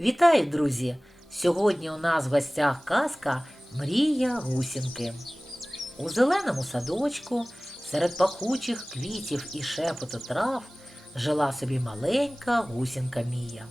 Вітаю, друзі! Сьогодні у нас в гостях казка Мрія гусінки. У зеленому садочку серед пахучих квітів і шепоту трав жила собі маленька гусінка Мія.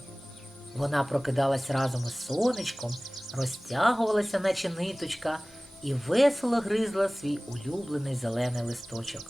Вона прокидалась разом із сонечком, розтягувалася, наче ниточка, і весело гризла свій улюблений зелений листочок.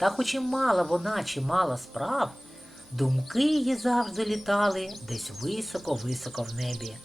Та хоч і мала вона чимало справ, думки її завжди літали десь високо-високо в небі.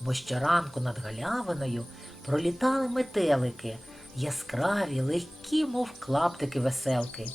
Бо щоранку над галявиною пролітали метелики, яскраві, легкі, мов клаптики веселки.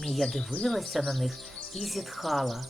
Мія дивилася на них і зітхала.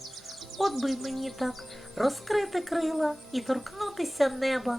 От би мені так розкрити крила і торкнутися неба.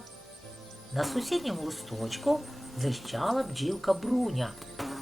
На сусідньому листочку зищала бджілка Бруня.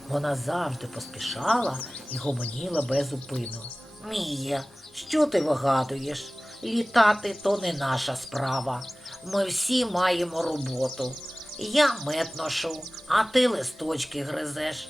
Вона завжди поспішала і гомоніла без упину. Мія, що ти вигадуєш? Літати то не наша справа. Ми всі маємо роботу. Я мед ношу, а ти листочки гризеш.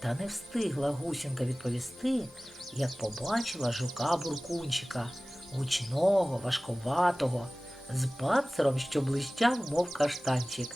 Та не встигла гусінка відповісти, як побачила жука буркунчика, гучного, важковатого, з панциром, що блищав, мов каштанчик.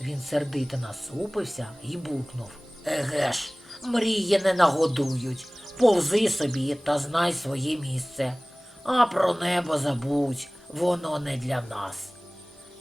Він сердито насупився і буркнув. Еге ж, мрії не нагодують. Повзи собі та знай своє місце. А про небо забудь, воно не для нас.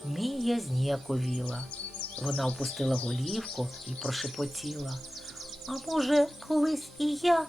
Мія зніяковіла. Вона опустила голівку і прошепотіла. А може, колись і я?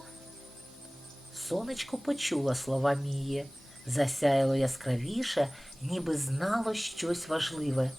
Сонечко почула слова Мії, засяяло яскравіше, ніби знало щось важливе.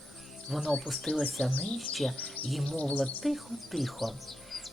Воно опустилося нижче і мовила тихо-тихо.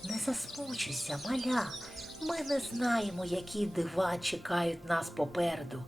Не засмучуйся, маля. Ми не знаємо, які дива чекають нас попереду.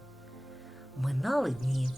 Минали дні.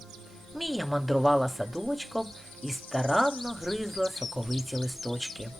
Мія мандрувала садочком і старанно гризла соковиті листочки.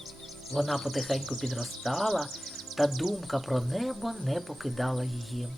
Вона потихеньку підростала, та думка про небо не покидала її.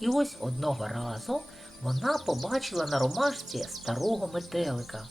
І ось одного разу вона побачила на ромашці старого метелика.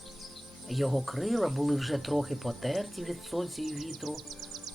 Його крила були вже трохи потерті від сонця і вітру,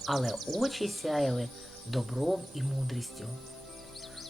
але очі сяяли добром і мудрістю.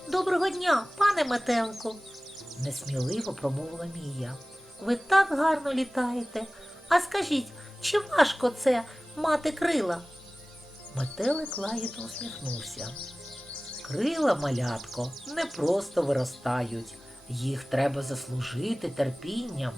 Доброго дня, пане метелику, несміливо промовила Мія. Ви так гарно літаєте. А скажіть, чи важко це мати крила? Метелик лагідно усміхнувся. Крила, малятко, не просто виростають, їх треба заслужити терпінням.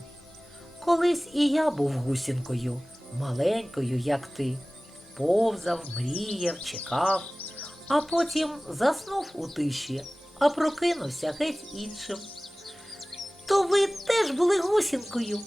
Колись і я був гусінкою, маленькою, як ти. Повзав, мріяв, чекав, а потім заснув у тиші, а прокинувся геть іншим. То ви теж були гусінкою?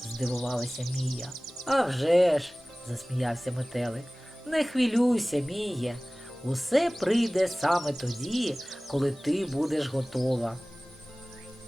здивувалася Мія. «А вже ж!» – засміявся метелик. Не хвилюйся, Мія. Усе прийде саме тоді, коли ти будеш готова.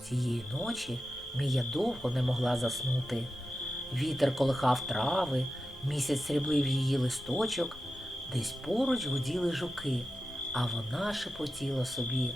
Цієї ночі Мія довго не могла заснути. Вітер колихав трави, місяць сріблив її листочок, десь поруч гуділи жуки, а вона шепотіла собі.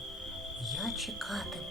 Я чекатиму,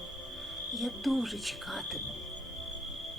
я дуже чекатиму.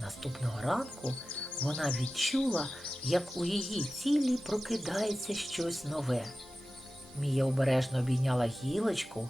Наступного ранку вона відчула, як у її тілі прокидається щось нове. Мія обережно обійняла гілочку,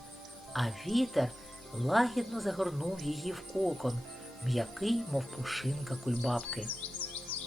а вітер лагідно загорнув її в кокон, м'який, мов пушинка кульбабки.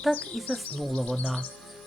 Так і заснула вона,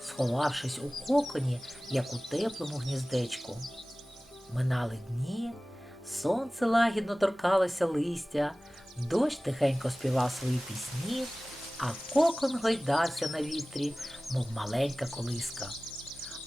сховавшись у коконі, як у теплому гніздечку. Минали дні, сонце лагідно торкалося листя, дощ тихенько співав свої пісні, а кокон гойдався на вітрі, мов маленька колиска.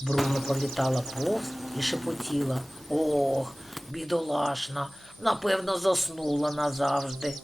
Бруно пролітала повз і шепотіла. Ох, бідолашна, напевно, заснула назавжди.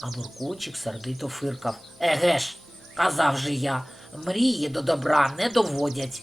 А буркунчик сердито фиркав. Еге ж, казав же я, мрії до добра не доводять.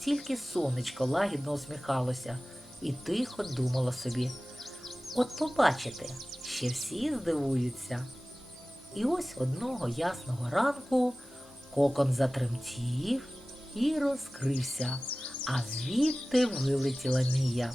Тільки сонечко лагідно усміхалося і тихо думала собі. От побачите, ще всі здивуються. І ось одного ясного ранку кокон затремтів і розкрився, а звідти вилетіла Мія.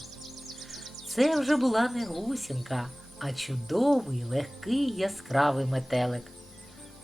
Це вже була не гусінка, а чудовий, легкий яскравий метелик.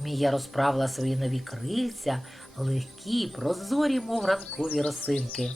Мія розправила свої нові крильця, легкі, прозорі, мов ранкові росинки.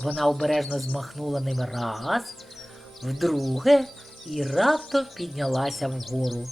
Вона обережно змахнула ними раз, вдруге і раптом піднялася вгору.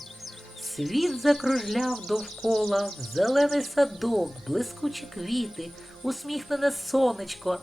Світ закружляв довкола, зелений садок, блискучі квіти, усміхнене сонечко.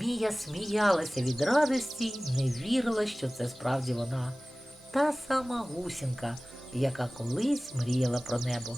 Мія сміялася від радості не вірила, що це справді вона. Та сама гусінка, яка колись мріяла про небо.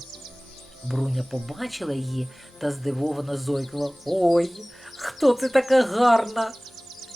Бруня побачила її та здивовано зойкнула. Ой, хто це така гарна?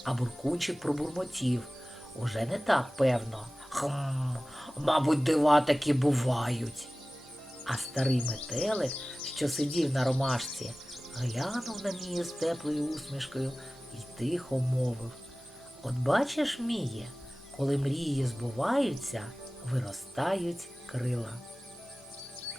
А буркунчик пробурмотів. Уже не так певно. Хм, мабуть, дива такі бувають. А старий метелик, що сидів на ромашці, глянув на Мію з теплою усмішкою і тихо мовив. От бачиш, Міє, коли мрії збуваються, виростають крила.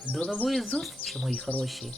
До нової зустрічі, мої хороші,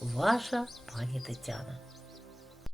ваша пані Тетяна.